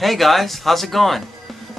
Hey guys, how's it going?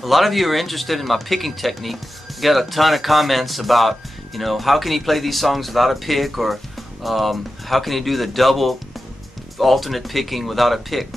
A lot of you are interested in my picking technique. I got a ton of comments about, you know, how can he play these songs without a pick or um, how can he do the double alternate picking without a pick.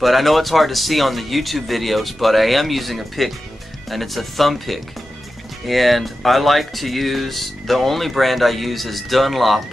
But I know it's hard to see on the YouTube videos, but I am using a pick and it's a thumb pick. And I like to use, the only brand I use is Dunlop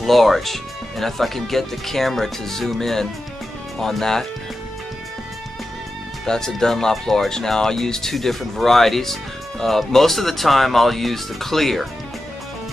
Large. And if I can get the camera to zoom in on that, that's a Dunlop Large. Now I use two different varieties. Uh, most of the time I'll use the clear,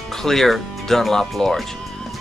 clear Dunlop Large.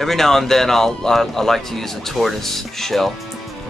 Every now and then I'll, I, I like to use a tortoise shell.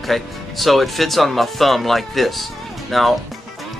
Okay, so it fits on my thumb like this. Now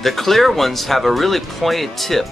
the clear ones have a really pointed tip.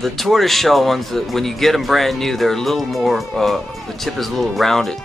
The tortoise shell ones, when you get them brand new, they're a little more, uh, the tip is a little rounded.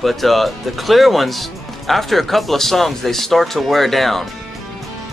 But uh, the clear ones, after a couple of songs, they start to wear down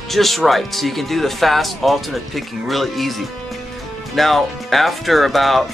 just right. So you can do the fast alternate picking really easy. Now, after about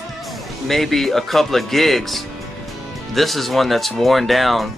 maybe a couple of gigs, this is one that's worn down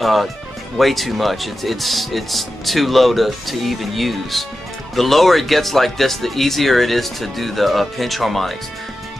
uh, way too much. It's, it's, it's too low to, to even use. The lower it gets like this, the easier it is to do the uh, pinch harmonics.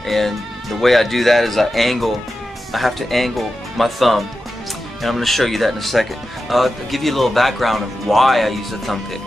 And the way I do that is I angle, I have to angle my thumb. And I'm going to show you that in a second. Uh, I'll give you a little background of why I use a thumb pick.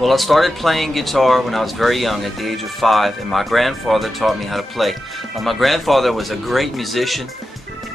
Well, I started playing guitar when I was very young, at the age of five, and my grandfather taught me how to play. Uh, my grandfather was a great musician.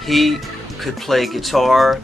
He could play guitar,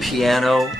piano,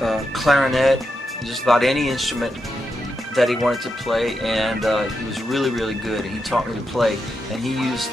uh, clarinet, just about any instrument that he wanted to play and uh, he was really really good and he taught me to play and he used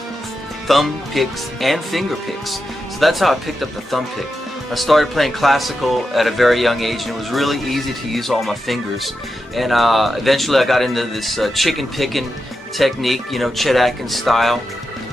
thumb picks and finger picks so that's how I picked up the thumb pick I started playing classical at a very young age and it was really easy to use all my fingers and uh, eventually I got into this uh, chicken picking technique you know Chet Atkins style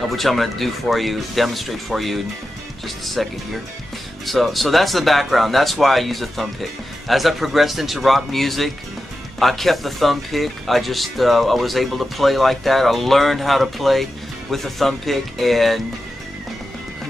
uh, which I'm going to do for you demonstrate for you in just a second here so so that's the background that's why I use a thumb pick as I progressed into rock music I kept the thumb pick. I just uh, I was able to play like that. I learned how to play with a thumb pick, and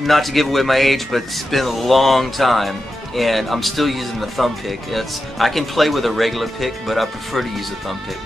not to give away my age, but it's been a long time, and I'm still using the thumb pick. It's I can play with a regular pick, but I prefer to use a thumb pick.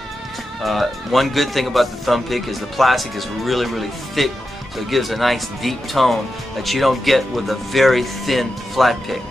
Uh, one good thing about the thumb pick is the plastic is really really thick, so it gives a nice deep tone that you don't get with a very thin flat pick.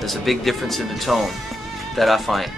There's a big difference in the tone that I find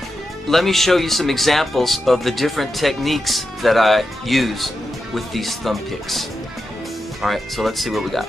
let me show you some examples of the different techniques that I use with these thumb picks. Alright, so let's see what we got.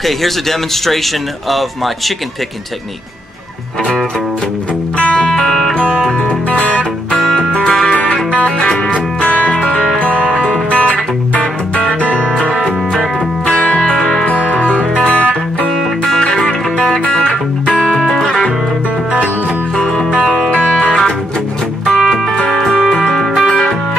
Okay, here's a demonstration of my chicken picking technique.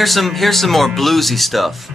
Here's some here's some more bluesy stuff.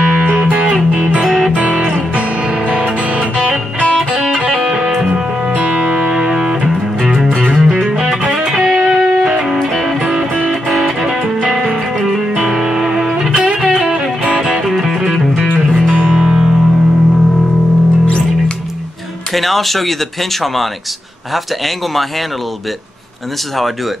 Okay, now I'll show you the pinch harmonics. I have to angle my hand a little bit, and this is how I do it.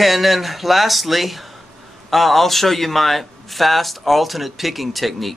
Okay, and then lastly, uh, I'll show you my fast alternate picking technique.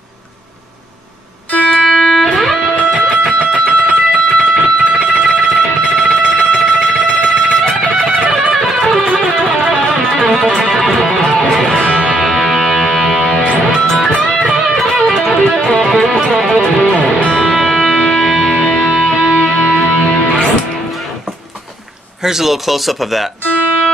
Here's a little close-up of that.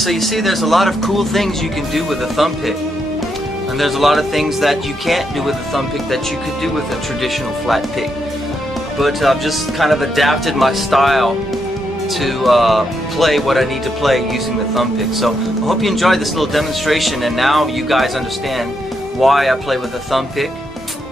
So you see there's a lot of cool things you can do with a thumb pick. And there's a lot of things that you can't do with a thumb pick that you could do with a traditional flat pick. But I've just kind of adapted my style to uh, play what I need to play using the thumb pick. So I hope you enjoyed this little demonstration and now you guys understand why I play with a thumb pick.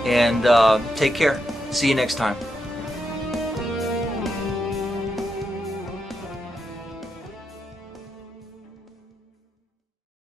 And uh, take care. See you next time.